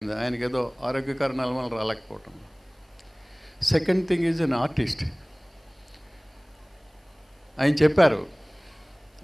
ఆయనకి ఏదో ఆరోగ్య కారణాల వల్ల రాలేకపోవటం. Second thing is an artist ఆయన చెప్పారు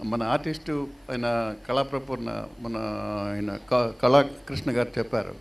మన ఆర్టిస్టు ఆయన కళాప్రపూర్ణ మన ఆయన క- కళాకృష్ణ గారు చెప్పారు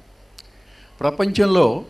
ప్రపంచంలో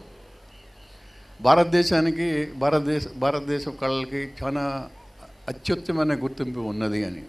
భారతదేశానికి భారతదేశ భారతదేశ కళలకి చాలా అత్యుత్తమైన గుర్తింపు ఉన్నది అని.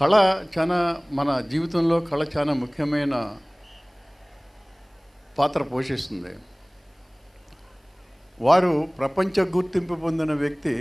కళ చాలా మన జీవితంలో కళ చాలా ముఖ్యమైన పాత్ర పోషిస్తుంది. వారు ప్రపంచ గుర్తింపు పొందిన వ్యక్తి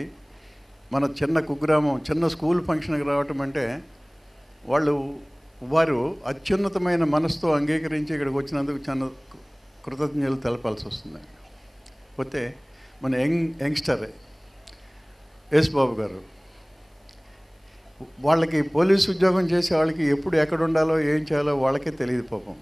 మన చిన్న కుగ్రామం చిన్న స్కూల్ ఫంక్షన్కి రావటం అంటే వాళ్ళు వారు అత్యున్నతమైన మనసుతో అంగీకరించి ఇక్కడికి వచ్చినందుకు చాలా కృతజ్ఞతలు తెలపాల్సి వస్తుంది. పోతే మన యంగ్ యంగ్స్టర్ యేసు బాబు గారు వాళ్ళకి పోలీసు ఉద్యోగం చేసే వాళ్ళకి ఎప్పుడు ఎక్కడ ఉండాలో ఏం చేయాలో వాళ్ళకే తెలియదు పాపం.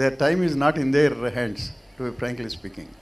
Their time is not in their hands to be frankly speaking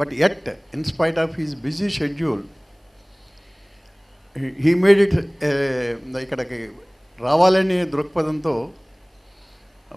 but at in spite of his busy schedule he made it ఇక్కడికి రావాలని దృక్పథంతో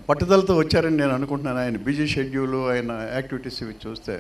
పట్టుదలతో వచ్చారని నేను అనుకుంటున్నాను. ఆయన బిజీ షెడ్యూల్ ఆయన యాక్టివిటీస్ ఇవి చూస్తే.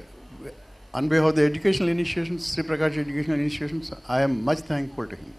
On behalf the educational initiations Shri Prakash educational initiations I am much thankful to him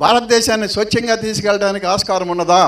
భారతదేశాన్ని స్వచ్ఛంగా తీసుకెళ్ళడానికి ఆస్కారం ఉన్నదా?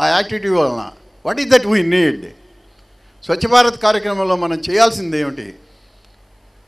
ఆ యాక్టివిటీ వలన. What is that we need Swachh Bharat కార్యక్రమంలో మనం చేయాల్సింది ఏమిటి?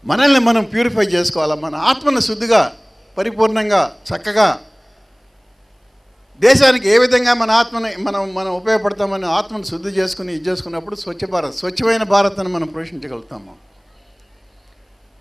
మనల్ని మనం ప్యూరిఫై చేసుకోవాలా? మన ఆత్మను శుద్ధిగా పరిపూర్ణంగా చక్కగా దేశానికి ఏ విధంగా మన ఆత్మని మనం మనం ఉపయోగపడతామని ఆత్మను శుద్ధి చేసుకుని ఇది చేసుకున్నప్పుడు స్వచ్ఛ భారత్ స్వచ్ఛమైన భారత్ అని మనం పోషించగలుగుతాము.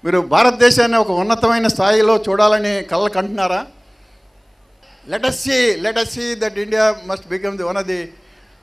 మీరు భారతదేశాన్ని ఒక ఉన్నతమైన స్థాయిలో చూడాలని కళ్ళ కంటున్నారా? Let us see let us see that india must become the one of the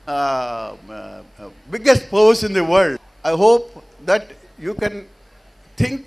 uh, uh, biggest powers in the world. I hope that you can think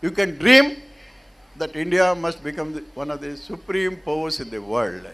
you can dream that india must become the, one of the supreme powers in the world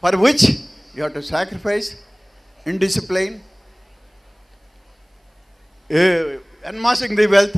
for which you have to sacrifice indiscipline uh, the wealth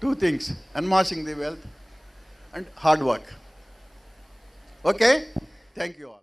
two things the wealth and hard work Okay? Thank you all.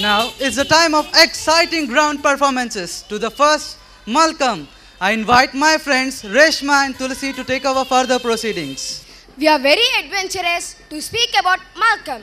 Now it's the time of exciting ground performances. To the first, Mallakhamb. I invite my friends Reshma and Tulsi to take over further proceedings. We are very adventurous to speak about Mallakhamb.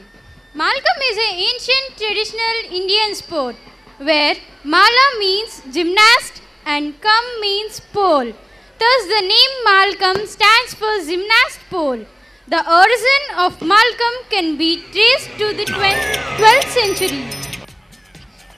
Mallakhamb is an ancient traditional Indian sport where Mala means gymnast and Kam means pole. Thus, the name Mallakhamb stands for gymnast pole. The origin of Mallakhamb can be traced to the 12th century.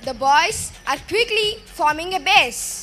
The boys are quickly forming a base.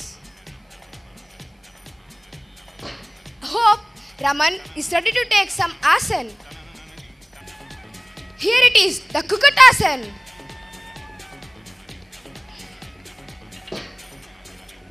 Hope Raman is ready to take some asan. Here it is, the Kukkutasan.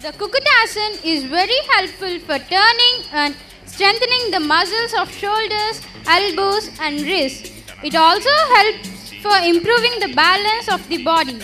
The Kukkutasan is very helpful for turning and strengthening the muscles of shoulders, elbows, and wrists. It also helps for improving the balance of the body.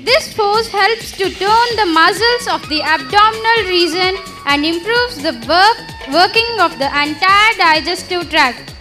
This pose helps to tone the muscles of the abdominal region and improves the work, working of the entire digestive tract.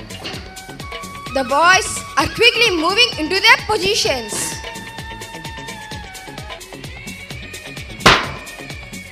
The boys are quickly moving into their positions.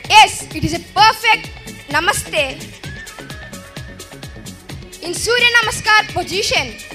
Yes, it is a perfect namaste. In Surya Namaskar position.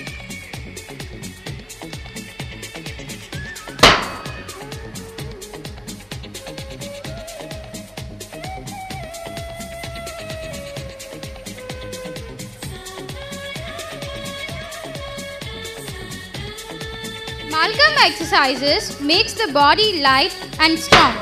Mallakhamb exercises makes the body light and strong.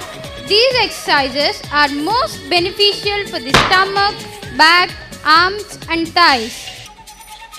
These exercises are most beneficial for the stomach, back, arms and thighs.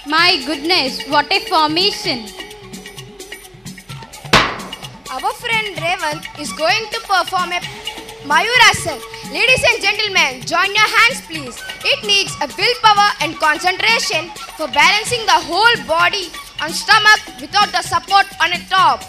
My goodness, what a formation! Our friend Revant is going to perform a Mayurasan. Ladies and gentlemen, join your hands please. It needs a willpower and concentration for balancing the whole body on stomach without the support on a top.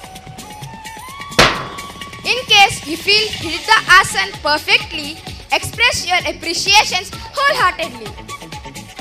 In case you feel you did the asan perfectly, express your appreciations wholeheartedly.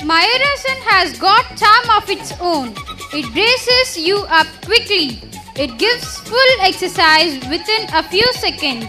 Mayurasan has got charm of its own. It braces you up quickly. It gives full exercise within a few seconds.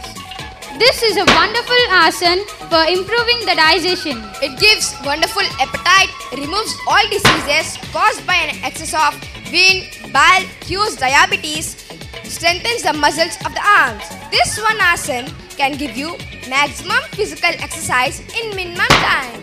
This is a wonderful asan for improving the digestion. It gives wonderful appetite, removes all diseases caused by an excess of wind, bile, cures diabetes, strengthens the muscles of the arms. This one asan can give you maximum physical exercise in minimum time.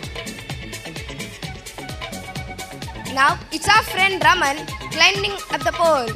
Now it's our friend Raman climbing up the pole.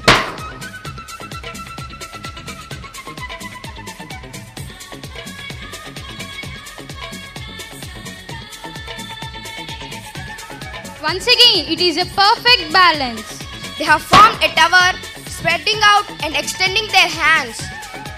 Once again, it is a perfect balance. They have formed a tower, spreading out and extending their hands.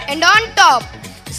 And on top,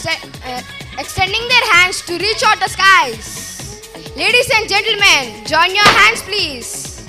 uh, extending their hands to reach out the skies. Ladies and gentlemen, join your hands, please.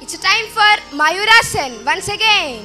It's time for Mayurasan once again.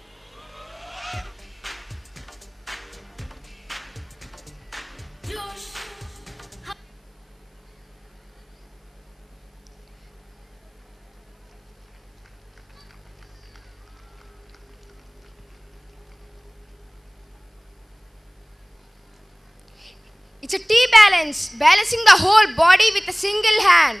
It's a T balance, balancing the whole body with a single hand.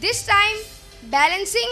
This time, balancing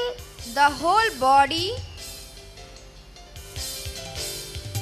the whole body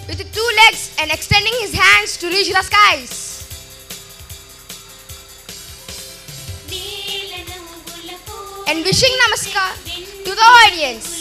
with two legs and extending his hands to reach the skies. And wishing namaskar to the audience.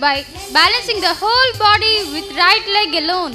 By balancing the whole body with right leg alone.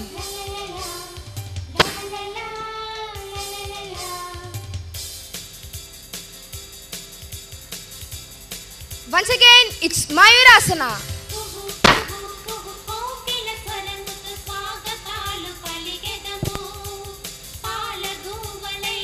Once again, it's Mayurasana.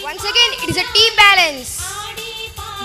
Once again, it is a T balance.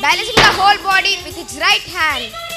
Balancing the whole body with its right hand.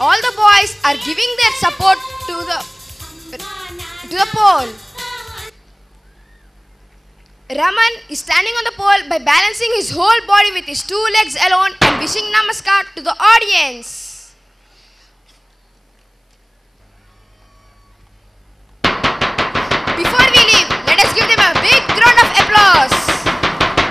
All the boys are giving their support to the to the pole. Raman is standing on the pole by balancing his whole body with his two legs alone and wishing namaskar to the audience.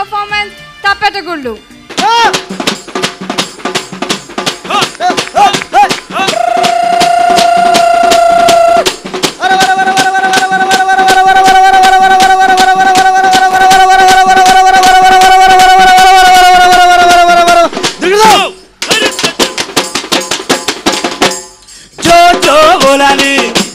Performance Tappetagullu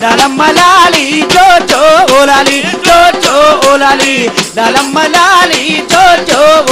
దళమ్మలాలి జో జో ఓలాలి జో జో ఓలాలి దళమ్మలాలి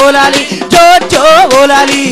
ఓలాలి జో జో ఓలాలి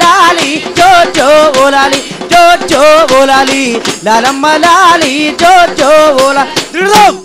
లాలి జో జో ఓలాలి జో జో ఓలాలి దళమ్మలాలి జో జో ఓలా దృఢం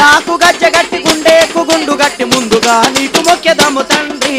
నాకు గజ్జ గట్టి గుండె గుండు గట్టి ముందుగా నీకు మొక్కెదము తండ్రి.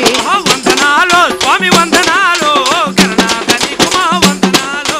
వందనాలు స్వామి వందనాలో గణనాథని కుమార్ వందనాలు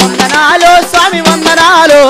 వందనాలు స్వామి వందనాలు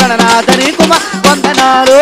గణనాథని కుమార్ వందనాలు.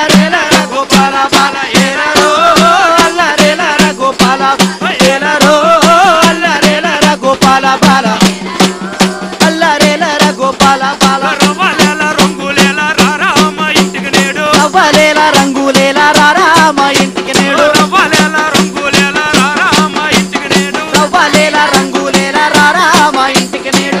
రంగులేరా రారా మా ఇంటికి నేడు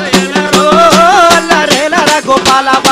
గోపాలమ్మ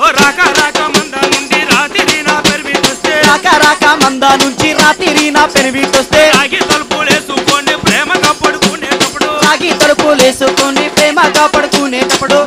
వర రాక రాక మందా నుంచి రాత్రి నా పెరివిటొస్తే చెవులేసుకుని ప్రేమ కాపాడుకునేటప్పుడు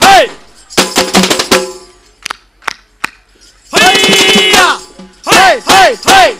hey hey hey hey hey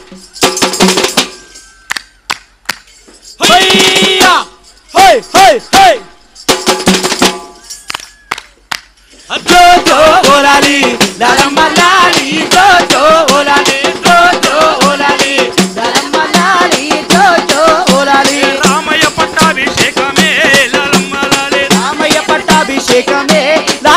hey hey hey hey Jojo orali la la malali Jojo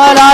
cámara.